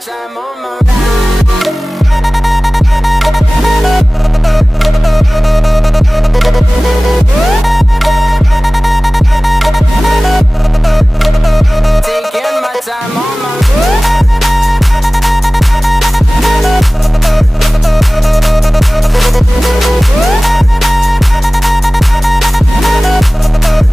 time on my